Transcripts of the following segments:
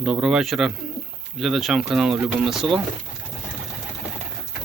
Доброго вечора глядачам каналу Любиме село.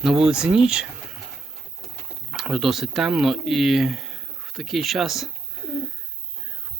На вулиці ніч. Досить темно і в такий час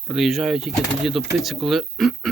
приїжджаю тільки тоді до птиці, коли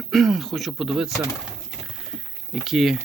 хочу подивитися, які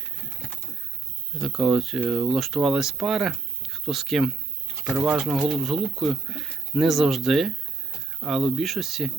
така от, е, влаштувались пари, хто з ким. Переважно голуб з голубкою. Не завжди, але в більшості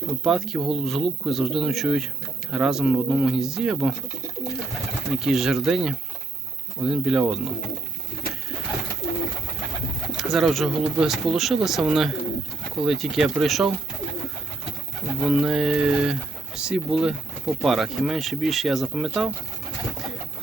випадків голуб з голубкою завжди ночують разом в одному гнізді або на якійсь жердині один біля одного. Зараз вже голуби сполошилися, вони, коли тільки я прийшов, вони всі були по парах. І менше більше я запам'ятав,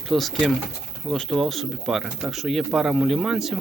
хто з ким влаштував собі пари. Так що є пара муліманців,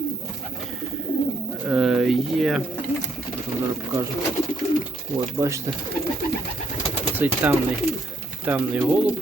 е, є, зараз покажу. От, бачите, цей темний, темний голуб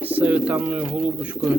з цією темною голубочкою.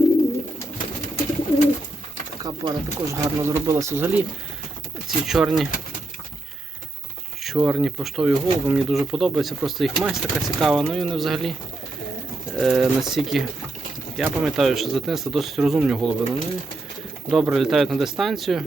Така пара також гарно зробилася. Взагалі ці чорні чорні поштові голуби мені дуже подобаються, просто їх масть така цікава, ну і вони взагалі е, настільки. Я пам'ятаю, що з досить розумні голуби. Вони добре літають на дистанцію.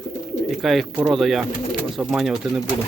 Яка їх порода, я вас обманювати не буду.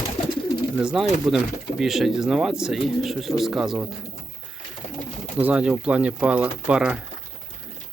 Не знаю, будемо більше дізнаватися і щось розказувати. Назаді у плані пара, пара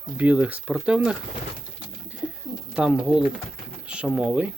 білих спортивних. Там голуб шамовий.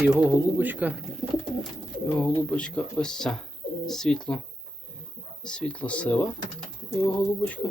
І його голубочка. Його голубочка ось ця. Світло. Світло-сива. Його голубочка.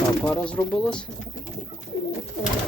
Та пара зробилась.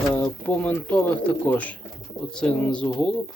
Е, По ментових також. Оцей внизу голуб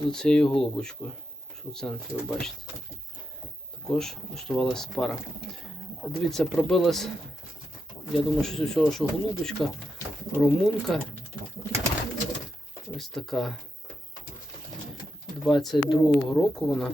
з цією голубочкою, що в центрі ви бачите. Також влаштувалась пара. Дивіться, пробилась, я думаю, що з усього, що голубочка, румунка. Ось така 22-го року вона.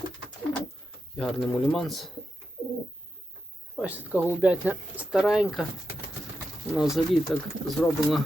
І Гарний муліманс. Бачите, така голубятня старенька. Вона взагалі так зроблена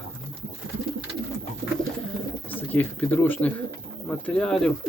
з таких підручних матеріалів.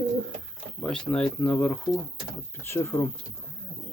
Бачите, навіть наверху, під шифером,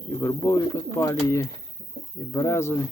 і вербові підпалі є, і березові.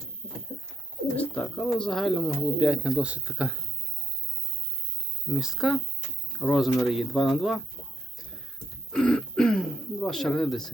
Ось так. Але в загальному голубятня досить така містка. Розміри її 2х2. Два шарни десь.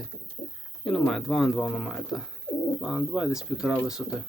І немає, 2 на 2 вона має. Та. 2 на 2 і десь півтора висоти.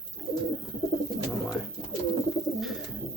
Вона.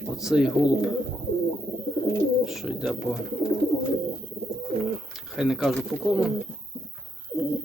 Оцей голуб, що йде по хай не кажу по кому.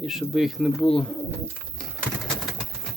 І щоб їх не було,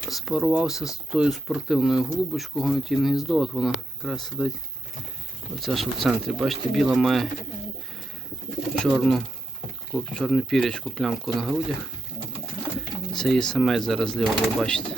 спарувався з тою спортивною голубочкою, гніздо, от вона якраз сидить. Оця що в центрі. Бачите, біла має чорну таку чорну пірячку, плямку на грудях. Це її самець зараз зліва, ви бачите.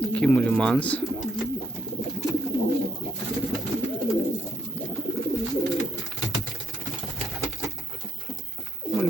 Такий муліманс.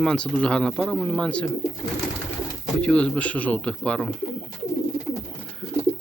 Мульман це дуже гарна пара мульманців. Хотілося б ще жовтих пару.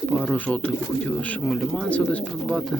Пару жовтих хотілося ще мульманців десь придбати.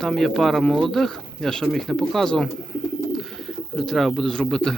Там є пара молодих, я ще їх не показував. Вже треба буде зробити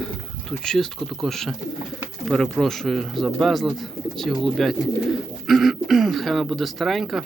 ту чистку, також ще перепрошую за безлад ці голубятні. Хай вона буде старенька,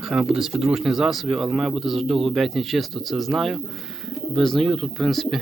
хай вона буде з підручних засобів, але має бути завжди голубятні чисто, це знаю. Визнаю, тут в принципі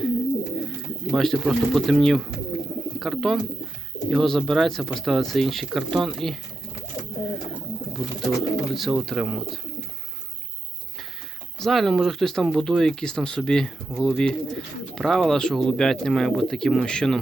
Бачите, просто потемнів картон, його забирається, поставиться інший картон і будете, будете утримувати. Взагалі, може хтось там будує якісь там собі в голові правила, що голубятня має бути таким чином.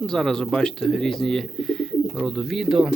Ну, Зараз ви бачите, різні є роду відео,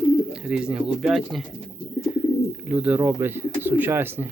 різні голубятні. Люди роблять сучасні.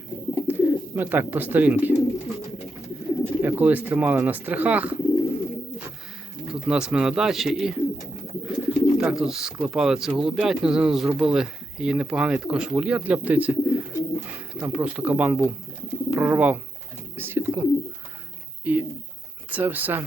Ми так по старінки. Я колись тримали на стрихах. Тут у нас ми на дачі і так тут склепали цю голубятню, зробили її непоганий також вольєр для птиці. Там просто кабан був, прорвав сітку і це все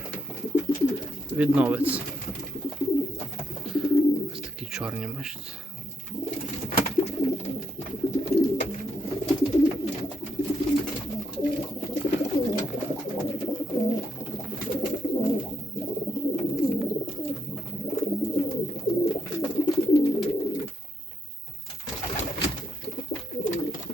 відновиться. Ось такі чорні, бачите.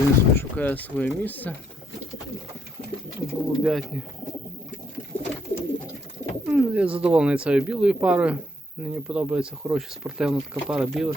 Він шукає своє місце голубятні. Ну, Я задоволений цією білою парою. Мені подобається хороша спортивна така пара білих.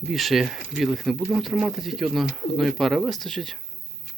Більше білих не будемо тримати, тільки одно, одної пари вистачить.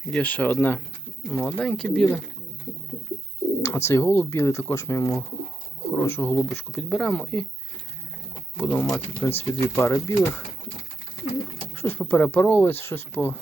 Є ще одне молоденьке біле. А цей голуб білий також ми йому хорошу голубочку підберемо і будемо мати в принципі дві пари білих. Щось поперепаровується, щось по...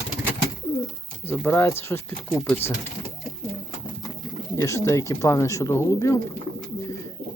забирається, щось підкупиться. Є ще деякі плани щодо голубів,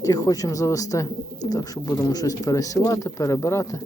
яких хочемо завести. Так що будемо щось пересівати, перебирати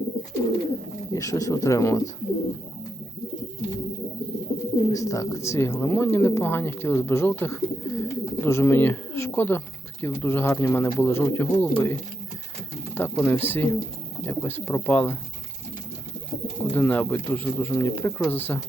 і щось утримувати. Ось так. Ці лимонні непогані, хотілося б жовтих. Дуже мені шкода. Такі дуже гарні в мене були жовті голуби. І так вони всі якось пропали куди-небудь. Дуже-дуже мені прикро за це.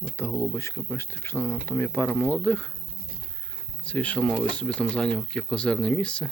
От та голубочка, бачите, пішла. Там є пара молодих. Цей шамовий собі там зайняв таке козирне місце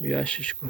в ящичку.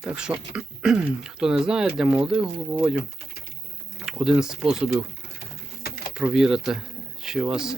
Так що, хто не знає, для молодих голубоводів один з способів провірити, чи у вас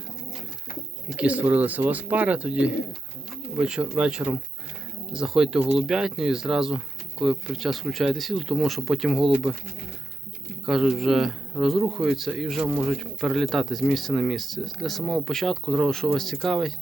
які створилися у вас пари, тоді вечор, вечором заходьте в голубятню і зразу, коли під час включаєте сідло, тому що потім голуби кажуть, вже розрухуються і вже можуть перелітати з місця на місце. Для самого початку, зразу, що вас цікавить,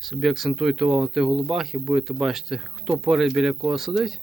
собі акцентуйте увагу на тих голубах і будете бачити, хто поряд біля кого сидить,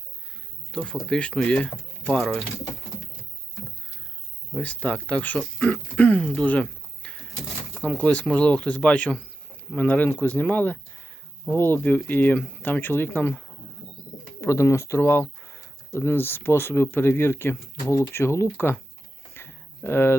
то фактично є парою. Ось так. Так що дуже там колись, можливо, хтось бачив, ми на ринку знімали голубів, і там чоловік нам продемонстрував один з способів перевірки голуб чи голубка.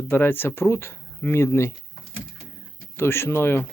Береться прут мідний товщиною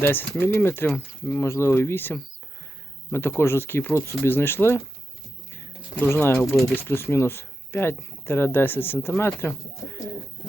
10 мм, можливо і 8 Ми також такий прут собі знайшли. Довжина його буде десь плюс-мінус 5-10 см.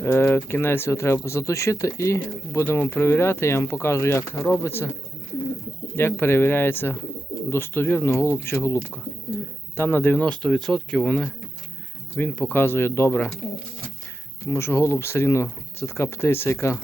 Е, Кінець його треба заточити і будемо перевіряти. Я вам покажу, як робиться, як перевіряється достовірно голуб чи голубка. Там на 90% вони, він показує добре. Тому що голуб все рівно це така птиця, яка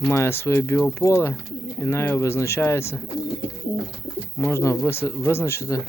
має своє біополе і нею визначається. Можна визначити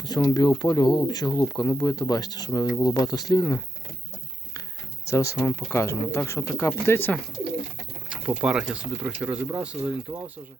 по цьому біополі голуб чи голубка. Ну будете бачити, що не було багатослівне. Це все вам покажемо. Так що така птиця. По парах я собі трохи розібрався, зорієнтувався вже.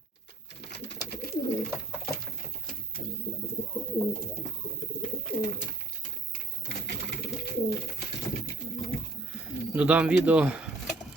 Додам відео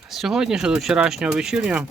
сьогодні, ще до вчорашнього вечірнього.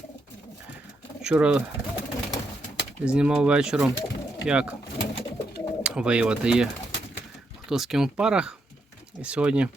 Вчора знімав вечором, як виявити є хто з ким в парах. І сьогодні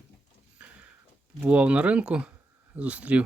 бував на ринку, зустрів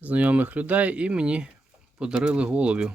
знайомих людей і мені подарили голубів.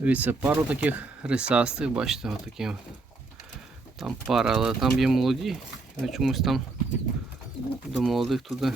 Дивіться, пару таких рисастих, бачите, отакі. Там пара, але там є молоді, і чомусь там до молодих туди.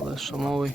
Але шамовий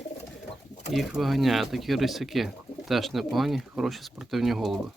їх виганяє. Такі рисяки теж непогані, хороші спортивні голуби.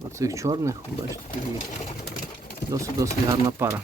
Оцих чорних, бачите. Досить-досить гарна пара.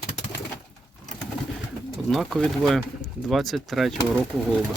Однакові двоє 23-го року голуби.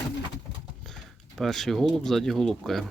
Перший голуб, ззаді голубка його.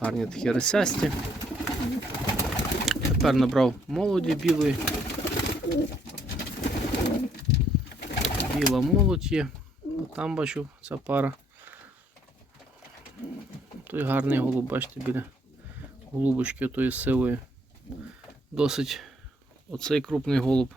Гарні такі рисясті. Тепер набрав молоді білої. Біла молодь є. Там бачу ця пара. Той гарний голуб, бачите, біля голубочки тої сивої. Досить оцей крупний голуб.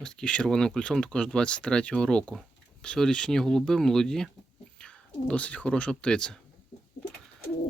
Ось такий з червоним кольцом, також 23-го року. Все річні голуби, молоді, досить хороша птиця.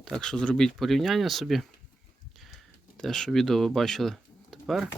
Так що зробіть порівняння собі. Те, що відео ви бачили тепер.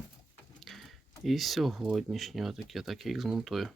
І сьогоднішнього таке, так я їх змонтую.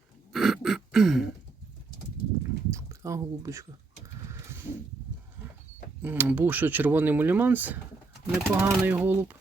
Така голубочка. Був ще червоний муліманс, непоганий голуб.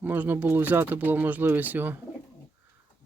Можна було взяти, була можливість його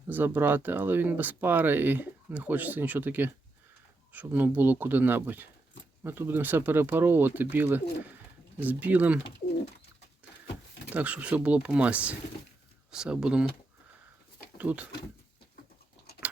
забрати, але він без пари і не хочеться нічого таке, щоб воно було куди-небудь. Ми тут будемо все перепаровувати біле з білим. Так, щоб все було по масці. Все будемо тут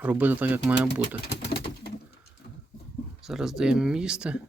робити так, як має бути. Зараз даємо їсти.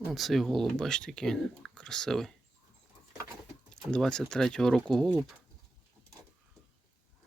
Оцей голуб, бачите, який він красивий. 23-го року голуб.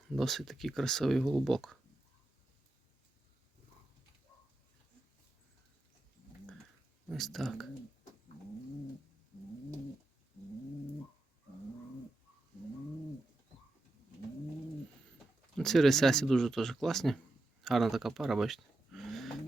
Досить такий красивий голубок. Ось так. Ці ресясі дуже теж класні. Гарна така пара, бачите.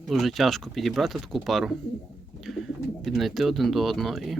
Дуже тяжко підібрати таку пару. Піднайти один до одного і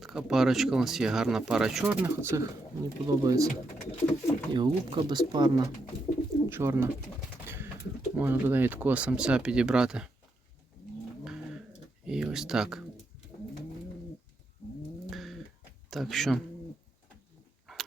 така парочка у нас є гарна пара чорних оцих, мені подобається. І голубка безпарна, чорна. Можна до неї такого самця підібрати. І ось так. Так що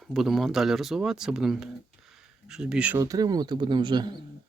будемо далі розвиватися, будемо щось більше отримувати, будемо вже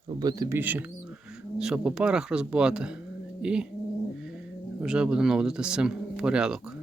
робити більше все по парах розбивати і вже будемо наводити з цим порядок.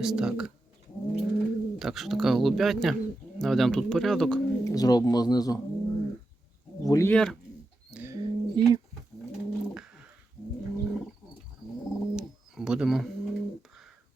Ось так. Так що така голубятня. Наведемо тут порядок, зробимо знизу вольєр і будемо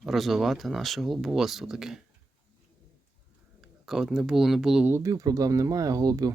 розвивати наше голубоводство таке. От не було, не було голубів, проблем немає, голубів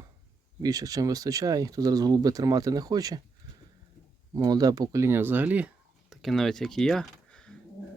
більше, чим вистачає. Ніхто зараз голуби тримати не хоче. Молоде покоління взагалі, таке навіть як і я.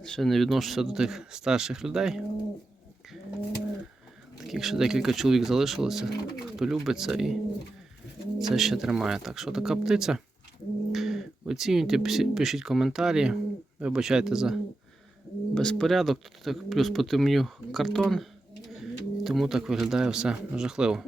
Ще не відношуся до тих старших людей. Таких ще декілька чоловік залишилося, хто любить це і це ще тримає. Так що така птиця. Оцінюйте, пишіть коментарі. Вибачайте за безпорядок. Тут так плюс потемнів картон. Тому так виглядає все жахливо.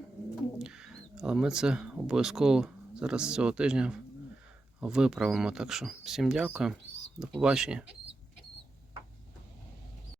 Але ми це обов'язково зараз цього тижня виправимо. Так що всім дякую. До побачення.